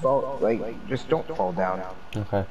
fall, like, just don't fall down. Okay.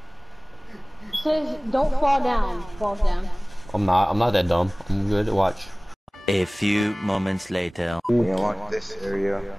It says don't fall down. Fall down. I'm not. I'm not that dumb. I'm good. Watch. A few moments later. We unlock this area.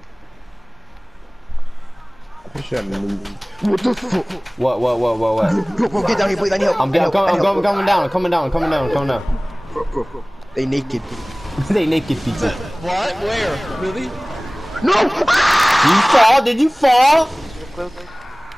I should have. What the fuck? What? What? What? What? What? Bro, bro, get down here, please. I need help. I'm, I need I'm, help, coming, I I'm, need coming, help. coming down. I'm coming down. I'm coming down. I'm coming down. Bro, bro, bro. They naked. they naked pizza. What? Where? Really? No! Ah! Did you fall? Did you fall?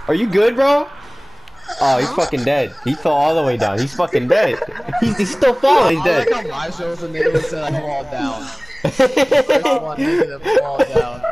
Are you good, bro? Oh, he's fucking dead. He fell all the way down. He's fucking dead. He's, he's still falling. He's I like dead. how my shows the nigga that said I fall down. First one nigga that fall down.